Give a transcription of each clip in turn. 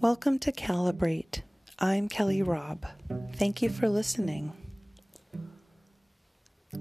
Welcome to Calibrate. I'm Kelly Robb. Thank you for listening.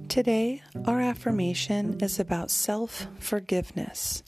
Today, our affirmation is about self forgiveness.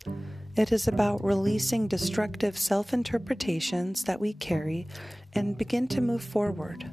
It is about releasing destructive self interpretations that we carry and begin to move forward.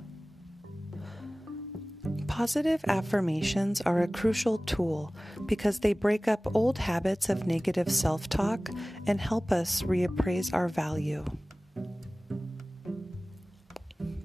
Positive affirmations are a crucial tool because they break up old habits of negative self talk and help us reappraise our value.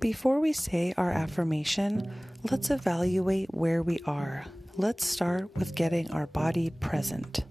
Before we say our affirmation, let's evaluate where we are. Let's start with getting our body present.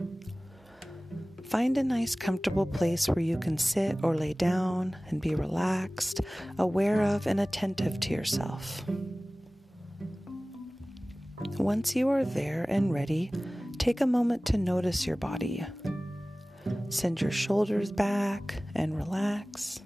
Find a nice, comfortable place where you can sit or lay down and be relaxed, aware of and attentive to yourself. Once you are there and ready, take a moment to notice your body. Send your shoulders back and relax.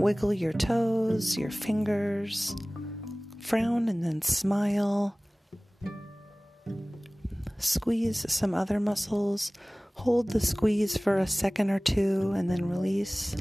Wiggle your toes, your fingers, frown and then smile. Squeeze some other muscles. Hold the squeeze for a second or two and then release.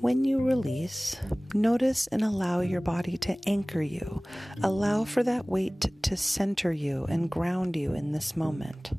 When you release, notice and allow your body to anchor you. Allow for that weight to center you and ground you in this moment.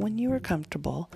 When you are comfortable,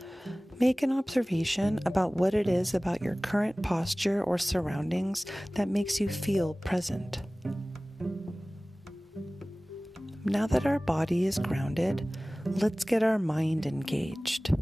make an observation about what it is about your current posture or surroundings that makes you feel present. Now that our body is grounded, let's get our mind engaged.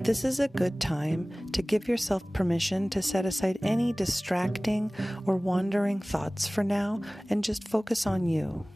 This is a good time to give yourself permission to set aside any distracting or wandering thoughts for now and just focus on you.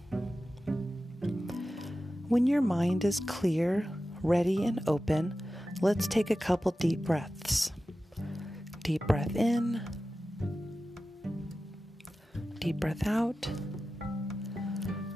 When your mind is clear, ready and open, let's take a couple deep breaths. Deep breath in, deep breath out.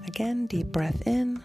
Again, deep breath in,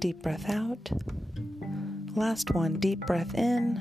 deep breath out. Last one, deep breath in.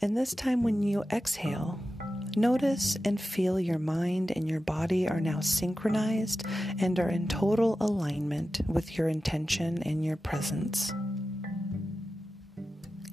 And this time, when you exhale, Notice and feel your mind and your body are now synchronized and are in total alignment with your intention and your presence.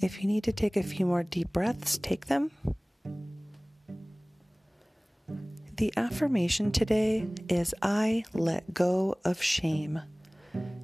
If you need to take a few more deep breaths, take them. The affirmation today is I let go of shame.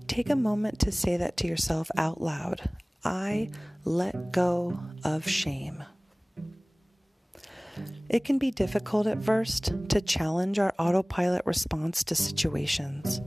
Take a moment to say that to yourself out loud. I let go of shame. It can be difficult at first to challenge our autopilot response to situations.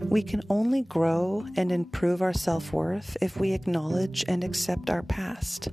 We can only grow and improve our self worth if we acknowledge and accept our past.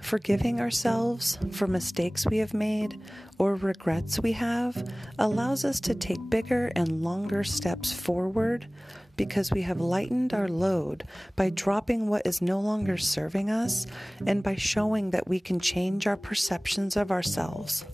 Forgiving ourselves for mistakes we have made or regrets we have allows us to take bigger and longer steps forward because we have lightened our load by dropping what is no longer serving us and by showing that we can change our perceptions of ourselves.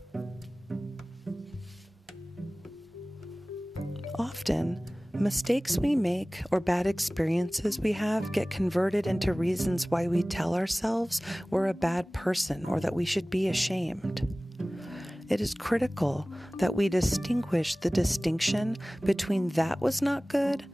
Often, mistakes we make or bad experiences we have get converted into reasons why we tell ourselves we're a bad person or that we should be ashamed. It is critical that we distinguish the distinction between that was not good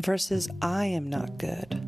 versus I am not good.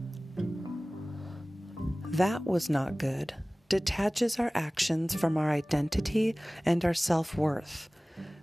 That was not good detaches our actions from our identity and our self worth.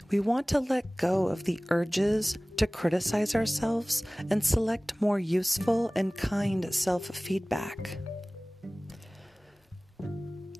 We want to let go of the urges to criticize ourselves and select more useful and kind self feedback.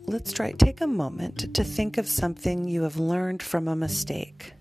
Let's try take a moment to think of something you have learned from a mistake.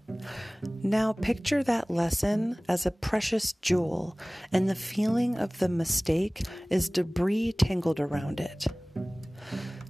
Now picture that lesson as a precious jewel, and the feeling of the mistake is debris tangled around it.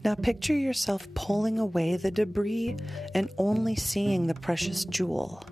Now picture yourself pulling away the debris and only seeing the precious jewel.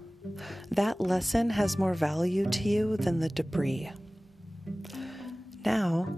That lesson has more value to you than the debris. Now,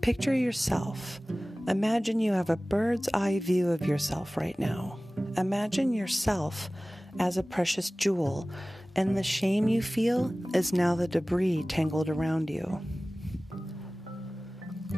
picture yourself. Imagine you have a bird's eye view of yourself right now. Imagine yourself as a precious jewel, and the shame you feel is now the debris tangled around you.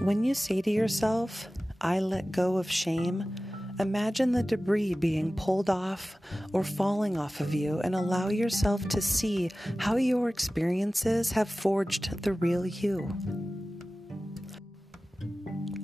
When you say to yourself, I let go of shame, Imagine the debris being pulled off or falling off of you and allow yourself to see how your experiences have forged the real you.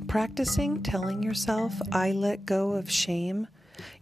Practicing telling yourself, I let go of shame,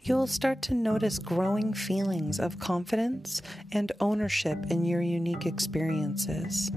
you'll start to notice growing feelings of confidence and ownership in your unique experiences.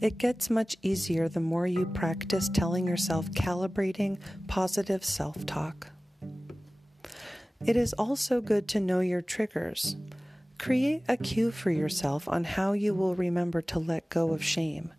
It gets much easier the more you practice telling yourself calibrating positive self talk. It is also good to know your triggers. Create a cue for yourself on how you will remember to let go of shame.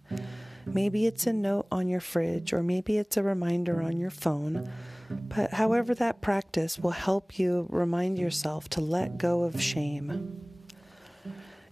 Maybe it's a note on your fridge, or maybe it's a reminder on your phone. But however, that practice will help you remind yourself to let go of shame.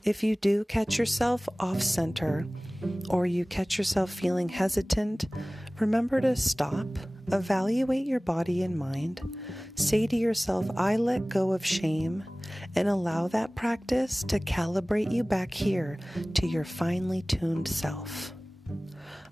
If you do catch yourself off center, or you catch yourself feeling hesitant, remember to stop, evaluate your body and mind, say to yourself, I let go of shame, and allow that practice to calibrate you back here to your finely tuned self.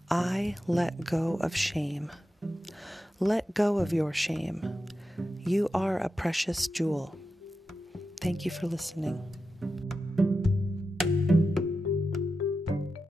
I let go of shame. Let go of your shame. You are a precious jewel. Thank you for listening.